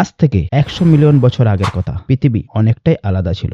আজ থেকে একশো মিলিয়ন বছর আগের কথা। পৃথিবী অনেকটাই আলাদা ছিল।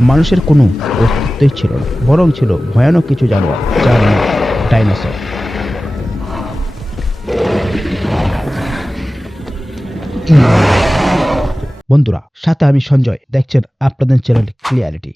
মানুষের কোনো অস্তিত্বই ছিল না, বরং ছিল ভয়ানক কিছু জানোয়ার, যার নাম ডাইনোসর। বন্ধুরা, সাথে আমি সঞ্জয়। দেখছেন আপনাদের channel Clarity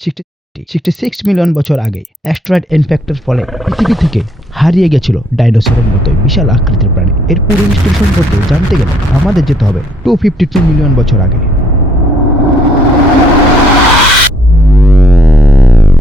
sixty six million বছর আগে অ্যাস্ট্রয়েড ইনফ্যাক্টের ফলে পৃথিবী থেকে হারিয়ে গেছিল ডাইনোসরের মতো বিশাল আকৃতির প্রাণী। এর পুরো হিস্ট্রি সম্পর্কে জানতে গেলে আমাদের যেতে হবে টু ফিফটি টু মিলিয়ন বছর আগে।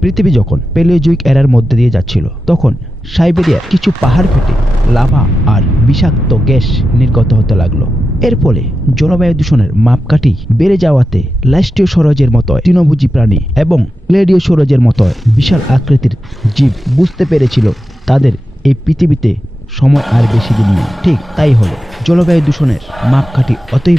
পৃথিবী যখন পেলিওজুইক এরার মধ্যে দিয়ে যাচ্ছিল, তখন সাইবেরিয়ার কিছু পাহাড় ফেটে লাভা আর বিষাক্ত গ্যাস নির্গত হতে লাগল। এর ফলে জলবায়ু দূষণের মাপকাঠি বেড়ে যাওয়াতে লাস্টীয় সরোজের মতো তৃণভোজী প্রাণী এবং ক্লেডীয় সরোজের মতো বিশাল আকৃতির জীব বুঝতে পেরেছিল তাদের এই পৃথিবীতে সময় আর বেশি দিন নেই। ঠিক তাই হলো, জলবায়ু দূষণের মাপকাঠি অতই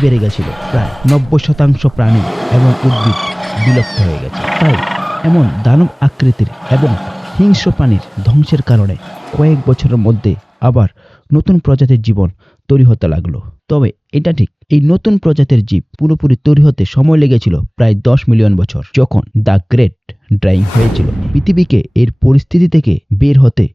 বেড়ে গেছিল। প্রায় নব্বই শতাংশ প্রাণী এবং উদ্ভিদ বিলুপ্ত হয়ে গেছে। তাই এমন দানব আকৃতির এবং হিংস্র প্রাণীর ধ্বংসের কারণে কয়েক বছরের মধ্যে আবার নতুন প্রজাতির জীবন তৈরি হতে লাগল। তবে এটা ঠিক, এই নতুন প্রজাতির জীব পুরোপুরি তৈরি হতে সময় লেগেছিল প্রায় দশ মিলিয়ন বছর, যখন দ্য গ্রেট ড্রাইং হয়েছিল। পৃথিবীকে এর পরিস্থিতি থেকে বের হতে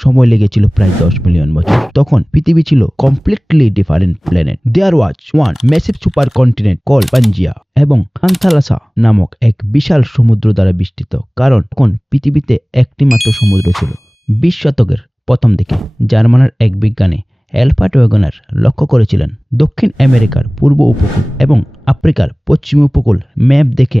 সময় লেগেছিল প্রায় দশ মিলিয়ন বছর। তখন পৃথিবী ছিল completely different planet there was one massive super continent call Pangaea এবং আন্থালাসা নামক এক বিশাল সমুদ্র দ্বারা বিস্তৃত, কারণ তখন পৃথিবীতে একটি মাত্র সমুদ্র ছিল, বিশ শতকের প্রথম দিকে। জার্মানের এক বিজ্ঞানী অ্যালফার্ট ওয়াগনার লক্ষ্য করেছিলেন দক্ষিণ আমেরিকার পূর্ব উপকূল এবং আফ্রিকার পশ্চিম উপকূল ম্যাপ দেখে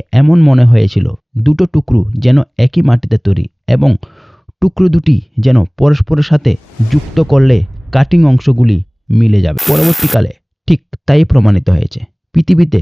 এমন মনে হয়েছিল, দুটো টুকরো যেন একই মাটিতে তৈরি এবং টুকরো দুটি যেন পরস্পরের সাথে যুক্ত করলে কাটিং অংশগুলি মিলে যাবে। পরবর্তীকালে ঠিক তাই প্রমাণিত হয়েছে, পৃথিবীতে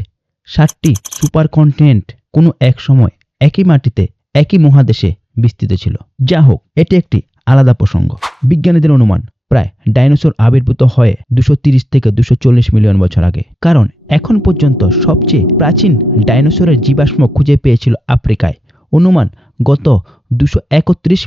ষাটটি সুপার কন্টিনেন্ট কোনো এক সময় একই মাটিতে একই মহাদেশে বিস্তৃত ছিল। যা হোক, এটি একটি আলাদা প্রসঙ্গ। বিজ্ঞানীদের অনুমান প্রায় ডাইনোসর আবির্ভূত হয়ে দুশো থেকে দুশো মিলিয়ন বছর আগে। কারণ এখন পর্যন্ত সবচেয়ে প্রাচীন ডাইনোসরের জীবাশ্ম খুঁজে পেয়েছিল আফ্রিকায়। অনুমান গত দুশো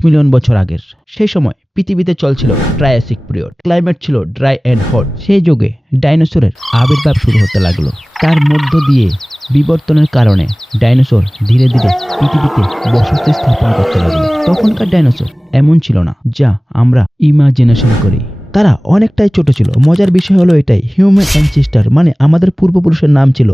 মিলিয়ন বছর আগের। সেই সময় পৃথিবীতে চলছিল ট্রায়াসিক পিরিয়ড। ক্লাইমেট ছিল ড্রাই অ্যান্ড হট। সেই যুগে ডাইনোসরের আবির্ভাব শুরু হতে লাগল। তার মধ্য দিয়ে বিবর্তনের কারণে ডাইনোসর ধীরে ধীরে পৃথিবীতে বসতি স্থাপন করতে লাগল। তখনকার ডাইনোসর এমন ছিল না যা আমরা ইমাজিনেশন করি। তারা অনেকটাই ছোট ছিল। মজার বিষয় হলো এটাই হিউম্যান অ্যানসিস্টার মানে আমাদের পূর্বপুরুষের নাম ছিল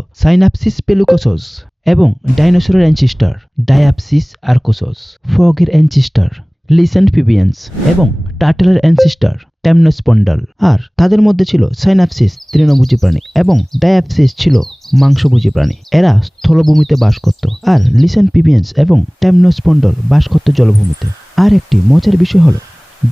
সাইনাপসিস পেলুকোসস এবং ডাইনোসরের অ্যানসিস্টার ডায়াপসিস আর্কোসস ফগের অ্যানসিস্টার লিসেন্ট ফিবিয়ান্স এবং টাটেলের অ্যানসিস্টার ট্যামনোস্পন্ডাল আর তাদের মধ্যে ছিল সাইনাপসিস, তৃণভোজী প্রাণী এবং ডায়াপসিস ছিল মাংসভোজী প্রাণী। এরা স্থলভূমিতে বাস করত আর লিসেন পিবিয়েন্স এবং ট্যামনোস্পন্ডল বাস করত জলভূমিতে। আর একটি মজার বিষয় হলো,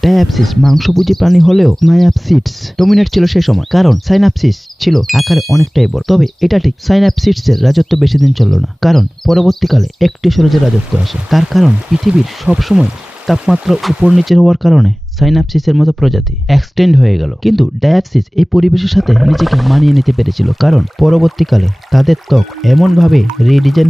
ডায়াপসিস মাংসভোজী প্রাণী হলেও স্নায়াপসিডস ডমিনেট ছিল সেই সময়, কারণ সাইনাপসিস ছিল আকারে অনেকটাই বড়। তবে এটা ঠিক সাইনাপসিডস এর রাজত্ব বেশি দিন চলল না, কারণ পরবর্তীকালে একটি সরোজের রাজত্ব আসে। তার কারণ পৃথিবীর সবসময় তাপমাত্রা উপর নিচে হওয়ার কারণে। সাইনাপসিসের মতো প্রজাতি এক্সটেন্ড হয়ে গেল। কিন্তু ডায়াপসিস এই পরিবেশের সাথে নিজেকে মানিয়ে নিতে পেরেছিল কারণ পরবর্তীকালে তাদের ত্বক এমনভাবে রিডিজাইন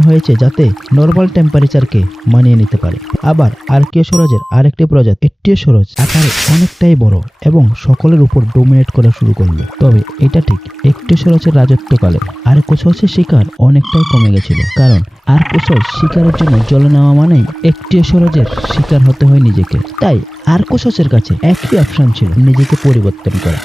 হয়েছে যাতে নর্মাল টেম্পারেচারকে মানিয়ে নিতে পারে। আবার আর্কিওসরজের আরেকটি প্রজাতি একটিওসরজ আকারে অনেকটাই বড় এবং সকলের উপর ডোমিনেট করা শুরু করল। তবে এটা ঠিক একটিওসরজের রাজত্বকালে আর আর্কোসসের শিকার অনেকটাই কমে গেছিল কারণ আর আর্কোসস শিকারের জন্য জলে নেওয়া মানেই একটিওসরজের শিকার হতে হয় নিজেকে। তাই আর্কোসসের কাছে একটি অপশন ছিল নিজেকে পরিবর্তন করা।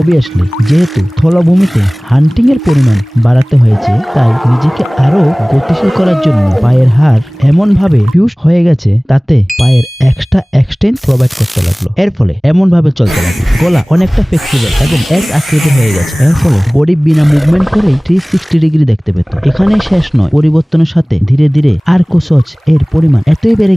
অবভিয়াসলি যেহেতু স্থলভূমিতে হান্টিং এর পরিমাণ বাড়াতে হয়েছে, তাই নিজেকে আরও গতিশীল করার জন্য পায়ের হার এমন ভাবে ফিউজ হয়ে গেছে, তাতে পায়ের এক্সট্রা এক্সটেন্ড প্রোভাইড করতে লাগল। এর ফলে এমন ভাবে চলতে লাগল। গলা অনেকটা ফ্লেক্সিবল এবং এক আকৃতি হয়ে গেছে। এর ফলে বডি বিনা মুভমেন্ট করেই থ্রি সিক্সটি ডিগ্রি দেখতে পেত। এখানে শেষ নয়, পরিবর্তনের সাথে ধীরে ধীরে আর্কোসচ এর পরিমাণ এতই বেড়ে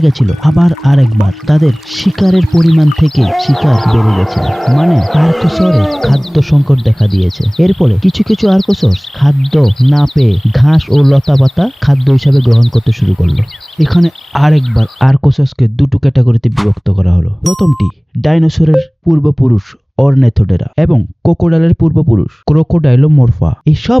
গেছিল, আবার আরেকবার তাদের শিকারের পরিমাণ থেকে শিকার বেড়ে গেছে। মানে আর্কোসরের খাদ্য সংকট দেখা দিয়েছে। এর ফলে কিছু কিছু আর্কোসর খাদ্য না পেয়ে ঘাস ও লতা পাতা খাদ্য হিসাবে গ্রহণ করতে শুরু করল। এখানে আরেকবার আর্কোসাসকে দুটো ক্যাটাগরিতে বিভক্ত করা হলো। প্রথমটি ডাইনোসরের পূর্বপুরুষ অর্নেথোডেরা এবং কোকোডাইলের পূর্বপুরুষ ক্রোকোডাইলোমোরফা। এই সব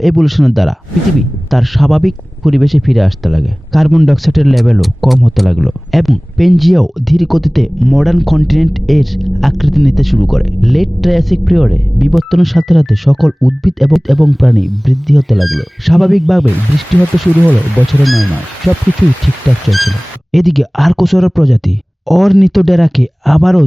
এভলিউশনের দ্বারা পৃথিবী তার স্বাভাবিক পরিবেশে ফিরে আসতে লাগে। কার্বন ডাইঅক্সাইডের লেভেলও কম হতে লাগল এবং পেনজিয়াও ধীর গতিতে মডার্ন কন্টিনেন্ট এর আকৃতি নিতে শুরু করে। লেট ট্রায়াসিক পিরিয়ডে বিবর্তনের সাথে সাথে সকল উদ্ভিদ এবং এবং প্রাণী বৃদ্ধি হতে লাগল। স্বাভাবিকভাবে বৃষ্টি হতে শুরু হলো বছরের নয় মাস। সবকিছুই ঠিকঠাক চলছিল। এদিকে আর্কোসরা প্রজাতি অর্নিথোডেরাকে আবারও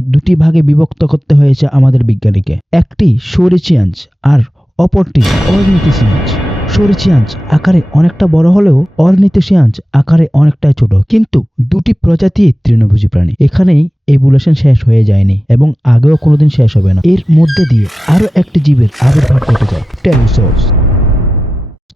দুটি ভাগে বিভক্ত করতে হয়েছে আমাদের বিজ্ঞানীকে। একটি সরিচিয়াঞ্চ আর অপরটি অর্নিথিসিয়াঞ্চ সরিচিয়াঞ্চ আকারে অনেকটা বড় হলেও অর্নিথিসিয়াঞ্চ আকারে অনেকটাই ছোট। কিন্তু দুটি প্রজাতি তৃণভোজী প্রাণী। এখানেই এভুলেশন শেষ হয়ে যায়নি এবং আগেও কোনোদিন শেষ হবে না। এর মধ্যে দিয়ে আরও একটি জীবের আবির্ভাব ঘটে যায়। টেরিসোর্স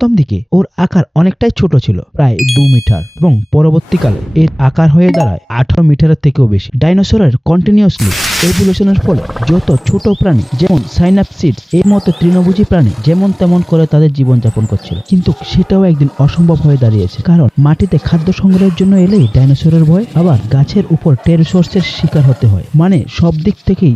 প্রথম দিকে ওর আকার অনেকটাই ছোট ছিল, প্রায় দু মিটার। এবং পরবর্তীকালে এর আকার হয়ে দাঁড়ায় আঠারো মিটারের থেকেও বেশি। ডাইনোসরের কন্টিনিউসলি এভলিউশনের ফলে যত ছোট প্রাণী, যেমন সাইনাপসিড এর মতো তৃণভোজী প্রাণী যেমন তেমন করে তাদের জীবনযাপন করছিল। কিন্তু সেটাও একদিন অসম্ভব হয়ে দাঁড়িয়েছে, কারণ মাটিতে খাদ্য সংগ্রহের জন্য এলেই ডাইনোসরের ভয়, আবার গাছের উপর টেরোসোর্সের শিকার হতে হয়। মানে সব দিক থেকেই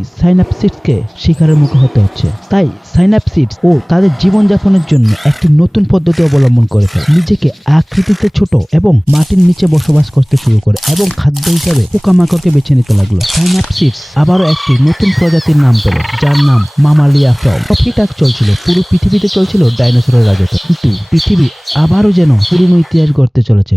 সাইনাপসিডকে শিকারের মুখে হতে হচ্ছে। তাই সাইনাপসিডস ও তাদের জীবনযাপনের জন্য একটি নতুন পদ্ধতি অবলম্বন করে ফেলে নিজেকে আকৃতিতে ছোট এবং মাটির নিচে বসবাস করতে শুরু করে এবং খাদ্য হিসাবে পোকামাকড়কে বেছে নিতে লাগল। সাইনাপসিডস আবারও একটি নতুন প্রজাতির নাম পেল, যার নাম মামালিয়া ফ্রগ। ঠিকঠাক চলছিল, পুরো পৃথিবীতে চলছিল ডাইনোসরের রাজত্ব। কিন্তু পৃথিবী আবারও যেন পুরনো ইতিহাস গড়তে চলেছে।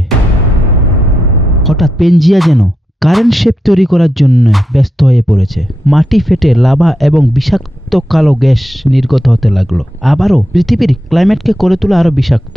হঠাৎ পেনজিয়া যেন কারেন্ট শেপ তৈরি করার জন্য ব্যস্ত হয়ে পড়েছে। মাটি ফেটে লাভা এবং বিষাক্ত কালো গ্যাস নির্গত হতে লাগল। আবারও পৃথিবীর ক্লাইমেটকে করে তোলা আরও বিষাক্ত।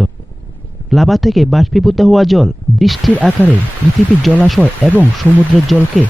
লাভা থেকে বাষ্পীভূত হওয়া জল বৃষ্টির আকারে পৃথিবীর জলাশয় এবং সমুদ্রের জলকে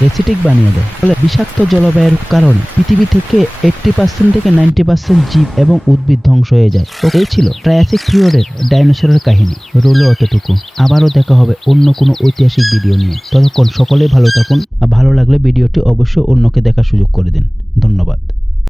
অ্যাসিটিক বানিয়ে দেয়। ফলে বিষাক্ত জলবায়ুর কারণে পৃথিবী থেকে এইট্টি পার্সেন্ট থেকে নাইনটি পার্সেন্ট জীব এবং উদ্ভিদ ধ্বংস হয়ে যায়। ও এই ছিল ট্রায়াসিক পিরিয়ডের ডাইনোসরের কাহিনী। রোলে অতটুকু আবারও দেখা হবে অন্য কোনো ঐতিহাসিক ভিডিও নিয়ে। ততক্ষণ সকলেই ভালো থাকুন। আর ভালো লাগলে ভিডিওটি অবশ্যই অন্যকে দেখার সুযোগ করে দিন। ধন্যবাদ।